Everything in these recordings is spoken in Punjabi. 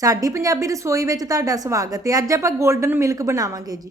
ਸਾਡੀ ਪੰਜਾਬੀ ਰਸੋਈ ਵਿੱਚ ਤੁਹਾਡਾ ਸਵਾਗਤ ਹੈ। ਅੱਜ ਆਪਾਂ 골ਡਨ ਮਿਲਕ ਬਣਾਵਾਂਗੇ ਜੀ।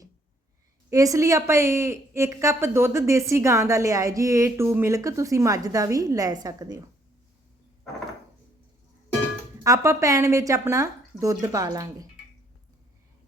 ਇਸ ਲਈ ਆਪਾਂ ਇਹ 1 ਕੱਪ ਦੁੱਧ ਦੇਸੀ ਗਾਂ ਦਾ ਲਿਆ ਹੈ ਜੀ A2 ਮਿਲਕ ਤੁਸੀਂ ਮੱਝ ਦਾ ਵੀ ਲੈ ਸਕਦੇ ਹੋ। ਆਪਾਂ ਪੈਨ ਵਿੱਚ ਆਪਣਾ ਦੁੱਧ ਪਾ ਲਾਂਗੇ।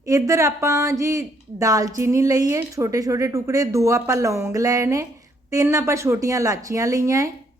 ਇੱਧਰ ਆਪਾਂ ਜੀ ਦਾਲਚੀਨੀ ਲਈ ਹੈ। ਛੋਟੇ ਛੋਟੇ ਟੁਕੜੇ, ਦੋ ਆਪਾਂ ਲੌਂਗ ਲਏ ਨੇ, ਤਿੰਨ ਆਪਾਂ ਛੋਟੀਆਂ ਲਾਚੀਆਂ ਲਈਆਂ ਹੈ।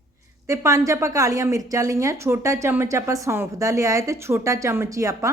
ਤੇ ਪੰਜ ਆਪਾਂ ਕਾਲੀਆਂ ਮਿਰਚਾਂ ਲਈਆਂ, ਛੋਟਾ ਚਮਚ ਆਪਾਂ ਸੌਂਫ ਦਾ ਲਿਆ ਹੈ ਤੇ ਛੋਟਾ ਚਮਚ ਹੀ ਆਪਾਂ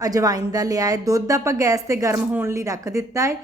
ਅਜਵਾਇਨ ਦਾ ਲਿਆ ਹੈ। ਦੁੱਧ ਆਪਾਂ ਗੈਸ ਤੇ ਗਰਮ ਹੋਣ ਲਈ ਰੱਖ ਦਿੱਤਾ ਹੈ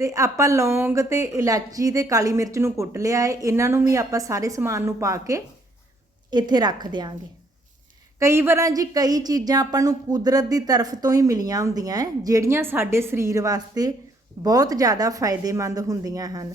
ਤੇ ਆਪਾਂ ਲੌਂਗ ਤੇ ਇਲਾਚੀ ਤੇ ਕਾਲੀ ਮਿਰਚ ਨੂੰ ਕੁੱਟ ਲਿਆ ਹੈ। ਇਹਨਾਂ ਨੂੰ ਵੀ ਆਪਾਂ ਸਾਰੇ ਸਮਾਨ ਨੂੰ ਪਾ ਕੇ ਇੱਥੇ ਰੱਖ ਦਿਆਂਗੇ। ਕਈ ਵਾਰਾਂ ਜੀ ਕਈ ਚੀਜ਼ਾਂ ਆਪਾਂ ਨੂੰ ਕੁਦਰਤ ਦੀ ਤਰਫ ਤੋਂ ਹੀ ਮਿਲੀਆਂ ਹੁੰਦੀਆਂ ਹੈ, ਜਿਹੜੀਆਂ ਸਾਡੇ ਸਰੀਰ ਵਾਸਤੇ ਬਹੁਤ ਜ਼ਿਆਦਾ ਫਾਇਦੇਮੰਦ ਹੁੰਦੀਆਂ ਹਨ।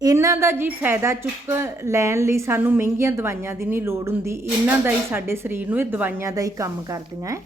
ਇਹਨਾਂ ਦਾ ਜੀ ਫਾਇਦਾ ਚੁੱਕ ਲੈਣ ਲਈ ਸਾਨੂੰ ਮਹਿੰਗੀਆਂ ਦਵਾਈਆਂ ਦੀ ਨਹੀਂ ਲੋੜ ਹੁੰਦੀ। ਇਹਨਾਂ ਦਾ ਹੀ ਸਾਡੇ ਸਰੀਰ ਨੂੰ ਇਹ ਦਵਾਈਆਂ ਦਾ ਹੀ ਕੰਮ ਕਰਦੀਆਂ ਹੈ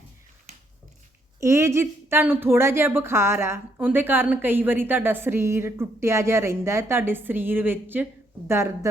ਇਹ ਜੀ ਤੁਹਾਨੂੰ ਥੋੜਾ ਜਿਹਾ ਬੁਖਾਰ ਆ, ਉਹਦੇ ਕਾਰਨ ਕਈ ਵਾਰੀ ਤੁਹਾਡਾ ਸਰੀਰ ਟੁੱਟਿਆ ਜਿਹਾ ਰਹਿੰਦਾ ਹੈ ਤੁਹਾਡੇ ਸਰੀਰ ਵਿੱਚ ਦਰਦ।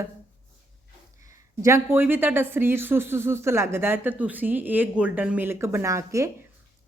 ਜਾਂ ਕੋਈ ਵੀ ਤੁਹਾਡਾ ਸਰੀਰ ਸੁਸਤ ਸੁਸਤ ਲੱਗਦਾ ਹੈ ਤਾਂ ਤੁਸੀਂ ਇਹ 골ਡਨ ਮਿਲਕ ਬਣਾ ਕੇ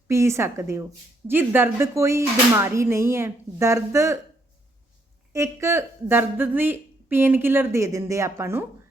ਪੀ ਸਕਦੇ ਹੋ। ਜੀ ਦਰਦ ਕੋਈ ਬਿਮਾਰੀ ਨਹੀਂ ਹੈ ਦਰਦ ਇੱਕ ਦਰਦ ਦੀ ਪੇਨ ਕਿਲਰ ਦੇ ਦਿੰਦੇ ਆਪਾਂ ਨੂੰ।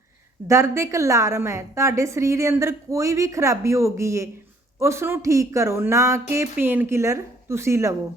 ਦਰਦ ਇੱਕ ਅਲਾਰਮ ਹੈ। ਤੁਹਾਡੇ ਸਰੀਰ ਦੇ ਅੰਦਰ ਕੋਈ ਵੀ ਖਰਾਬੀ ਹੋ ਗਈ ਏ ਉਸ ਨੂੰ ਠੀਕ ਕਰੋ, ਨਾ ਕਿ ਪੇਨ ਕਿਲਰ ਤੁਸੀਂ ਲਵੋ।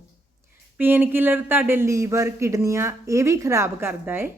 ਪੇਨ ਕਿਲਰ ਤੁਹਾਡੇ ਲੀਵਰ, ਕਿਡਨੀਆਂ, ਇਹ ਵੀ ਖਰਾਬ ਕਰਦਾ ਏ।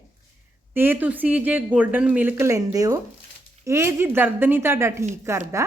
ਤੇ ਤੁਸੀਂ ਜੇ 골ਡਨ ਮਿਲਕ ਲੈਂਦੇ ਹੋ, ਇਹ ਜੀ ਦਰਦ ਨਹੀਂ ਤੁਹਾਡਾ ਠੀਕ ਕਰਦਾ।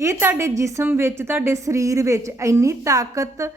ਇਹ ਤੁਹਾਡੇ ਜਿਸਮ ਵਿੱਚ, ਤੁਹਾਡੇ ਸਰੀਰ ਵਿੱਚ ਇੰਨੀ ਤਾਕਤ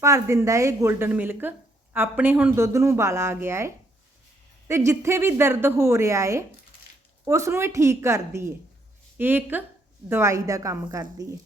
ਭਰ ਦਿੰਦਾ ਏ 골ਡਨ ਮਿਲਕ ਆਪਣੇ ਹੁਣ ਦੁੱਧ ਨੂੰ ਉਬਾਲਾ ਆ ਗਿਆ ਏ ਤੇ ਜਿੱਥੇ ਵੀ ਦਰਦ ਹੋ ਰਿਹਾ ਏ, ਉਸ ਨੂੰ ਇਹ ਠੀਕ ਕਰਦੀ ਏ। ਇਹ ਇੱਕ ਦਵਾਈ ਦਾ ਕੰਮ ਕਰਦੀ ਏ।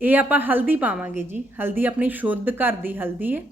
ਇਹ ਆਪਾਂ ਹਲਦੀ ਪਾਵਾਂਗੇ ਜੀ। ਹਲਦੀ ਆਪਣੀ ਸ਼ੁੱਧ ਘਰ ਦੀ ਹਲਦੀ ਏ।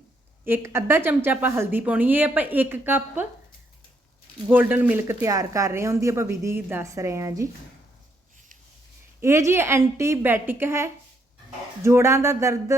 ਇੱਕ ਅੱਧਾ ਚਮਚਾ ਆਪਾਂ ਹਲਦੀ ਪਾਉਣੀ ਏ। ਆਪਾਂ 1 ਕੱਪ ਗੋਲਡਨ ਮਿਲਕ ਤਿਆਰ ਕਰ ਰਹੇ ਹਾਂ। ਉਹਦੀ ਆਪਾਂ ਵਿਧੀ ਦੱਸ ਰਹੇ ਹਾਂ ਜੀ। ਇਹ ਜੀ ਐਂਟੀਬਾਇਟਿਕ ਹੈ। ਜੋੜਾਂ ਦਾ ਦਰਦ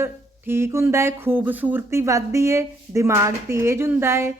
ਠੀਕ ਹੁੰਦਾ ਹੈ, ਖੂਬਸੂਰਤੀ ਵੱਧਦੀ ਹੈ, ਦਿਮਾਗ ਤੇਜ਼ ਹੁੰਦਾ ਹੈ,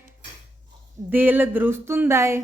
ਦਿਲ ਦਰੁਸਤ ਹੁੰਦਾ ਹੈ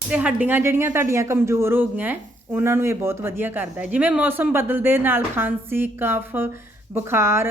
ਤੇ ਹੱਡੀਆਂ ਜਿਹੜੀਆਂ ਤੁਹਾਡੀਆਂ ਕਮਜ਼ੋਰ ਹੋ ਗਈਆਂ ਉਹਨਾਂ ਨੂੰ ਇਹ ਬਹੁਤ ਵਧੀਆ ਕਰਦਾ ਹੈ। ਜਿਵੇਂ ਮੌਸਮ ਬਦਲਦੇ ਨਾਲ ਖਾਂਸੀ, ਕਫ, ਬੁਖਾਰ,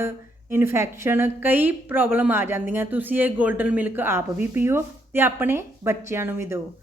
ਇਨਫੈਕਸ਼ਨ ਕਈ ਪ੍ਰੋਬਲਮ ਆ ਜਾਂਦੀਆਂ। ਤੁਸੀਂ ਇਹ 골ਡਨ ਮਿਲਕ ਆਪ ਵੀ ਪੀਓ ਤੇ ਆਪਣੇ ਬੱਚਿਆਂ ਨੂੰ ਵੀ ਦਿਓ।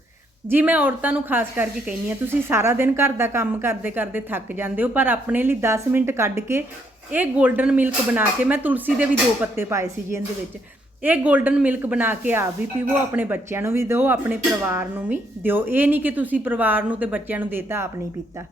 ਜੀ ਮੈਂ ਔਰਤਾਂ ਨੂੰ ਖਾਸ ਕਰਕੇ ਕਹਿੰਨੀ ਆ ਤੁਸੀਂ ਸਾਰਾ ਦਿਨ ਘਰ ਦਾ ਕੰਮ ਕਰਦੇ ਕਰਦੇ ਥੱਕ ਜਾਂਦੇ ਹੋ, ਪਰ ਆਪਣੇ ਲਈ 10 ਮਿੰਟ ਕੱਢ ਕੇ ਇਹ 골ਡਨ ਮਿਲਕ ਬਣਾ ਕੇ, ਮੈਂ ਤੁਲਸੀ ਦੇ ਵੀ ਦੋ ਪੱਤੇ ਪਾਏ ਸੀ ਜੀ ਇਹਦੇ ਵਿੱਚ। ਇਹ 골ਡਨ ਮਿਲਕ ਬਣਾ ਕੇ ਆਪ ਵੀ ਪੀਵੋ, ਆਪਣੇ ਬੱਚਿਆਂ ਨੂੰ ਵੀ ਦਿਓ, ਆਪਣੇ ਪਰਿਵਾਰ ਨੂੰ ਵੀ ਦਿਓ। ਇਹ ਨਹੀਂ ਕਿ ਤੁਸੀਂ ਪਰਿਵਾਰ ਨੂੰ ਤੇ ਬੱਚਿਆਂ ਨੂੰ ਦੇਤਾ, ਆਪ ਨਹੀਂ ਪੀਤਾ।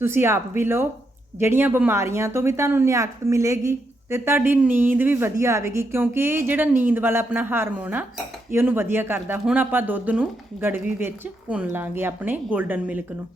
ਤੁਸੀਂ ਆਪ ਵੀ ਲਓ, ਜਿਹੜੀਆਂ ਬਿਮਾਰੀਆਂ ਤੋਂ ਵੀ ਤੁਹਾਨੂੰ ਨਿਆਕਤ ਮਿਲੇਗੀ ਤੇ ਤੁਹਾਡੀ ਨੀਂਦ ਵੀ ਵਧੀਆ ਆਵੇਗੀ, ਕਿਉਂਕਿ ਇਹ ਜਿਹੜਾ ਨੀਂਦ ਵਾਲਾ ਆਪਣਾ ਹਾਰਮੋਨ ਆ, ਇਹ ਉਹਨੂੰ ਵਧੀਆ ਕਰਦਾ। ਹੁਣ ਆਪਾਂ ਦੁੱਧ ਨੂੰ ਗੜਵੀ ਵਿੱਚ ਭੁੰਨ ਲਾਂਗੇ ਆਪਣੇ 골ਡਨ ਮਿਲਕ ਨੂੰ।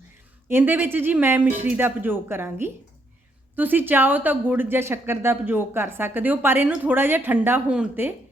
ਇਹਦੇ ਵਿੱਚ ਜੀ ਮੈਂ ਮਿਸ਼ਰੀ ਦਾ ਪ੍ਰਯੋਗ ਕਰਾਂਗੀ। ਤੁਸੀਂ ਚਾਹੋ ਤਾਂ ਗੁੜ ਜਾਂ ਸ਼ੱਕਰ ਦਾ ਉਪਯੋਗ ਕਰ ਸਕਦੇ ਹੋ, ਪਰ ਇਹਨੂੰ ਥੋੜਾ ਜਿਹਾ ਠੰਡਾ ਹੋਣ ਤੇ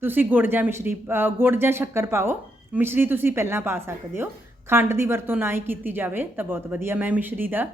ਤੁਸੀਂ ਗੁੜ ਜਾਂ ਮਿਸ਼ਰੀ ਗੁੜ ਜਾਂ ਸ਼ੱਕਰ ਪਾਓ। ਮਿਸ਼ਰੀ ਤੁਸੀਂ ਪਹਿਲਾਂ ਪਾ ਸਕਦੇ ਹੋ। ਖੰਡ ਦੀ ਵਰਤੋਂ ਨਾ ਹੀ ਕੀਤੀ ਜਾਵੇ ਤਾਂ ਬਹੁਤ ਵਧੀਆ। ਮੈਂ ਮਿਸ਼ਰੀ ਦਾ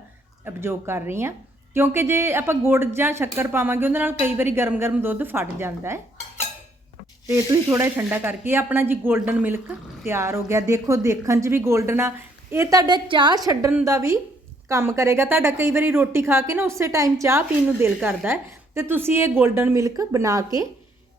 ਉਪਯੋਗ ਕਰ ਰਹੀ ਹਾਂ। ਕਿਉਂਕਿ ਜੇ ਆਪਾਂ ਗੁੜ ਜਾਂ ਸ਼ੱਕਰ ਪਾਵਾਂਗੇ, ਉਹਦੇ ਨਾਲ ਕਈ ਵਾਰੀ ਗਰਮ-ਗਰਮ ਦੁੱਧ ਫਟ ਜਾਂਦਾ ਹੈ। ਤੇ ਤੁਸੀਂ ਥੋੜਾ ਜਿਹਾ ਠੰਡਾ ਕਰਕੇ ਆਪਣਾ ਜੀ 골ਡਨ ਮਿਲਕ ਤਿਆਰ ਹੋ ਗਿਆ। ਦੇਖੋ, ਦੇਖਣ 'ਚ ਵੀ 골ਡਨ ਆ। ਇਹ ਤੁਹਾਡੇ ਚਾਹ ਛੱਡਣ ਦਾ ਵੀ ਕੰਮ ਕਰੇਗਾ। ਤੁਹਾਡਾ ਕਈ ਵਾਰੀ ਰੋਟੀ ਖਾ ਕੇ ਨਾ ਉਸੇ ਟਾਈਮ ਚਾਹ ਪੀਣ ਨੂੰ ਦਿਲ ਕਰਦਾ ਹੈ। ਤੇ ਤੁਸੀਂ ਇਹ 골ਡਨ ਮਿਲਕ ਬਣਾ ਕੇ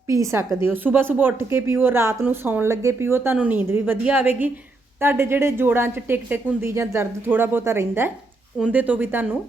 ਪੀ ਸਕਦੇ ਹੋ। ਸਵੇਰ ਸਵੇਰ ਉੱਠ ਕੇ ਪੀਓ, ਰਾਤ ਨੂੰ ਸੌਣ ਲੱਗੇ ਪੀਓ, ਤੁਹਾਨੂੰ ਨੀਂਦ ਵੀ ਵਧੀਆ ਆਵੇਗੀ। ਤੁਹਾਡੇ ਜਿਹੜੇ ਜੋੜਾਂ 'ਚ ਟਿਕ ਟਿਕ ਹੁੰਦੀ ਜਾਂ ਦਰਦ ਥੋੜਾ ਬਹੁਤਾ ਰਹਿੰਦਾ ਉਹਦੇ ਤੋਂ ਵੀ ਤੁਹਾਨੂੰ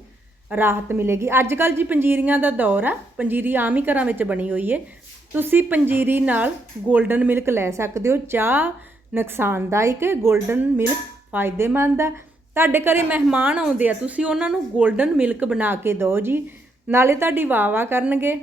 ਰਾਹਤ ਮਿਲੇਗੀ। ਅੱਜ ਕੱਲ ਜੀ ਪੰਜੀਰੀਆਂ ਦਾ ਦੌਰ ਆ। ਪੰਜੀਰੀ ਆਮ ਹੀ ਘਰਾਂ ਵਿੱਚ ਬਣੀ ਹੋਈ ਏ। ਤੁਸੀਂ ਪੰਜੀਰੀ ਨਾਲ 골ਡਨ ਮਿਲਕ ਲੈ ਸਕਦੇ ਹੋ। ਚਾਹ ਨੁਕਸਾਨਦਾਇਕ ਹੈ। 골ਡਨ ਮਿਲਕ ਫਾਇਦੇਮੰਦ ਆ ਤੁਹਾਡੇ ਘਰੇ ਮਹਿਮਾਨ ਆਉਂਦੇ ਆ, ਤੁਸੀਂ ਉਹਨਾਂ ਨੂੰ ਗੋਲਡਨ ਮਿਲਕ ਬਣਾ ਕੇ ਦਿਓ ਜੀ। ਨਾਲੇ ਤੁਹਾਡੀ ਵਾਵਾ ਕਰਨਗੇ।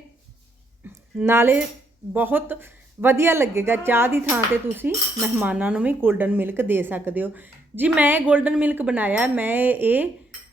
ਨਾਲੇ ਬਹੁਤ ਵਧੀਆ ਲੱਗੇਗਾ ਚਾਹ ਦੀ ਥਾਂ ਤੇ ਤੁਸੀਂ ਮਹਿਮਾਨਾਂ ਨੂੰ ਵੀ ਗੋਲਡਨ ਮਿਲਕ ਦੇ ਸਕਦੇ ਹੋ। ਜੀ, ਮੈਂ ਗੋਲਡਨ ਮਿਲਕ ਬਣਾਇਆ, ਮੈਂ ਇਹ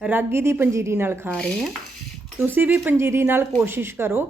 ਰਾਗੀ ਦੀ ਪੰਜੀਰੀ ਨਾਲ ਖਾ ਰਹੀ ਹਾਂ। ਤੁਸੀਂ ਵੀ ਪੰਜੀਰੀ ਨਾਲ ਕੋਸ਼ਿਸ਼ ਕਰੋ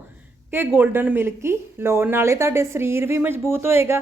ਕਿ ਗੋਲਡਨ ਮਿਲਕ ਹੀ ਲਓ, ਨਾਲੇ ਤੁਹਾਡੇ ਸਰੀਰ ਵੀ ਮਜ਼ਬੂਤ ਹੋਏਗਾ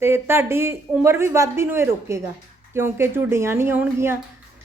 ਤੇ ਤੁਹਾਡੀ ਉਮਰ ਵੀ ਵਾਧੀ ਨੂੰ ਇਹ ਰੋਕੇਗਾ। ਕਿਉਂਕਿ ਝੁੱਡੀਆਂ ਨਹੀਂ ਆਉਣਗੀਆਂ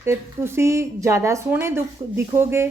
ਤੇ ਤੁਸੀਂ ਜ਼ਿਆਦਾ ਸੋਹਣੇ ਦੁੱਖ, ਦਿਖੋਗੇ।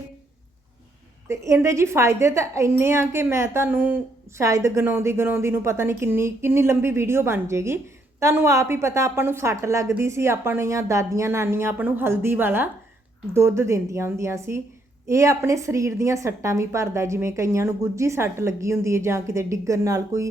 ਤੇ ਇਹਦੇ ਜੀ ਫਾਇਦੇ ਤਾਂ ਇੰਨੇ ਆ ਕਿ ਮੈਂ ਤੁਹਾਨੂੰ ਸ਼ਾਇਦ ਗਨਾਉਂਦੀ ਗਨਾਉਂਦੀ ਨੂੰ ਪਤਾ ਨਹੀਂ ਕਿੰਨੀ ਕਿੰਨੀ ਲੰਬੀ ਵੀਡੀਓ ਬਣ ਜੇਗੀ ਤੁਹਾਨੂੰ ਆਪ ਹੀ ਪਤਾ ਆਪਾਂ ਨੂੰ ਸੱਟ ਲੱਗਦੀ ਸੀ, ਆਪਾਂ ਨੂੰ ਜਾਂ ਦਾਦੀਆਂ, ਨਾਨੀਆਂ ਆਪਾਂ ਨੂੰ ਹਲਦੀ ਵਾਲਾ ਦੁੱਧ ਦਿੰਦੀਆਂ ਹੁੰਦੀਆਂ ਸੀ। ਇਹ ਆਪਣੇ ਸਰੀਰ ਦੀਆਂ ਸੱਟਾਂ ਵੀ ਭਰਦਾ ਜਿਵੇਂ ਕਈਆਂ ਨੂੰ ਗੁੱਜੀ ਸੱਟ ਲੱਗੀ ਹੁੰਦੀ ਹੈ ਜਾਂ ਕਿਤੇ ਡਿੱਗਣ ਨਾਲ ਕੋਈ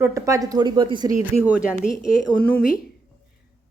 ਟੁੱਟ ਭੱਜ ਥੋੜੀ ਬਹੁਤੀ ਸਰੀਰ ਦੀ ਹੋ ਜਾਂਦੀ, ਇਹ ਉਹਨੂੰ ਵੀ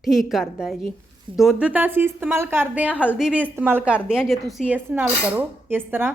ਠੀਕ ਕਰਦਾ ਹੈ ਜੀ। ਦੁੱਧ ਤਾਂ ਅਸੀਂ ਇਸਤੇਮਾਲ ਕਰਦੇ ਹਾਂ, ਹਲਦੀ ਵੀ ਇਸਤੇਮਾਲ ਕਰਦੇ ਹਾਂ, ਜੇ ਤੁਸੀਂ ਇਸ ਨਾਲ ਕਰੋ, ਇਸ ਤਰ੍ਹਾਂ,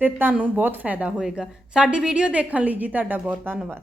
ਤੇ ਤੁਹਾਨੂੰ ਬਹੁਤ ਫਾਇਦਾ ਹੋਏਗਾ। ਸਾਡੀ ਵੀਡੀਓ ਦੇਖਣ ਲਈ ਜੀ, ਤੁਹਾਡਾ ਬਹੁਤ ਧੰਨਵਾਦ।